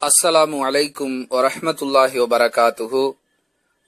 அஸ்ஸலாமு அலைக்கும் வரஹமத்துல்லாஹி வபரகாத்துஹு.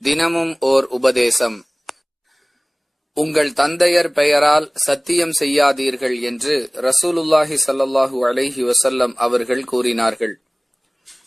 தினமும் ஓர் உபதேசம். உங்கள் தந்தையர் பெயரால் சத்தியம் செய்யாதீர்கள் என்று ரசூலுல்லாஹி சல்லாஹூ அலைஹி வசல்லம் அவர்கள் கூறினார்கள்.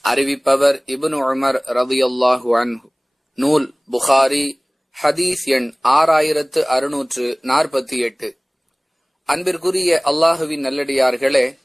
அறிவிப்பவர் இபுன் உமர் ரலியல்லாஹு அன்ஹு. நூல் புகாரி ஹதீஸ் எண் ஆறாயிரத்து அறுநூற்று நாற்பத்தி எட்டு. அன்பிற்குரிய அல்லாஹுவின் நல்லடியார்களே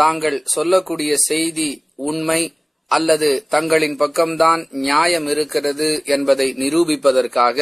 தாங்கள் சொல்லக்கூடிய செய்தி உண்மை அல்லது தங்களின் பக்கம்தான் நியாயம் இருக்கிறது என்பதை நிரூபிப்பதற்காக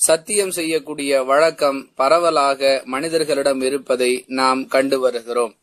சத்தியம் செய்யக்கூடிய வழக்கம் பரவலாக மனிதர்களிடம் இருப்பதை நாம் கண்டு வருகிறோம்.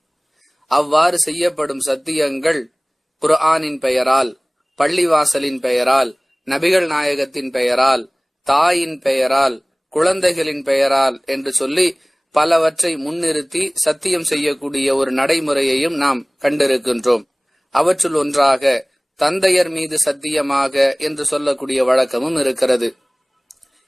அவ்வாறு செய்யப்படும் சத்தியங்கள் குர்ஆனின் பெயரால் பள்ளிவாசலின் பெயரால் நபிகள் நாயகத்தின் பெயரால் தாயின் பெயரால் குழந்தைகளின் பெயரால் என்று சொல்லி பலவற்றை முன்னிறுத்தி சத்தியம் செய்யக்கூடிய ஒரு நடைமுறையையும் நாம் கண்டிருக்கின்றோம். அவற்றுள் ஒன்றாக தந்தையர் மீது சத்தியமாக என்று சொல்லக்கூடிய வழக்கமும் இருக்கிறது.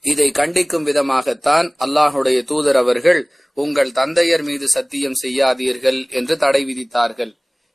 இதை கண்டிக்கும் விதமாகத்தான் அல்லாஹுடைய தூதர் அவர்கள் உங்கள் தந்தையர் மீது சத்தியம் செய்யாதீர்கள் என்று தடை விதித்தார்கள்.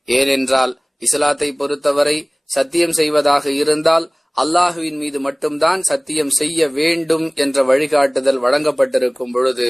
ஏனென்றால் இஸ்லாத்தை பொறுத்தவரை சத்தியம் செய்வதாக இருந்தால் அல்லாஹுவின் மீது மட்டும்தான் சத்தியம் செய்ய வேண்டும் என்ற வழிகாட்டுதல் வழங்கப்பட்டிருக்கும் பொழுது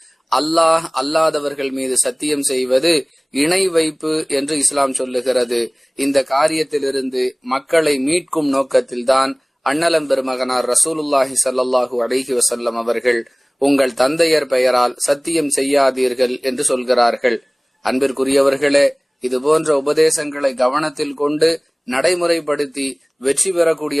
அல்லாஹ் அல்லாதவர்கள் மீது சத்தியம் செய்வது இணை வைப்பு என்று இஸ்லாம் சொல்லுகிறது. இந்த காரியத்திலிருந்து மக்களை மீட்கும் நோக்கத்தில்தான் அண்ணலம் பெருமகனார் ரசூலுல்லாஹி ஸல்லல்லாஹு அடைகி வசல்லம் அவர்கள் உங்கள் தந்தையர் பெயரால் சத்தியம் செய்யாதீர்கள் என்று சொல்கிறார்கள். அன்பிற்குரியவர்களே இது போன்ற உபதேசங்களை கவனத்தில் கொண்டு நடைமுறைப்படுத்தி வெற்றி பெறக்கூடிய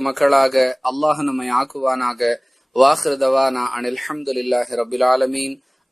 மக்களாக அல்லாஹ் நம்மை ஆக்குவானாக. வாஹ்ருதவானா அனில் அஹமதுல்லாஹி ரபில் ஆலமீன்.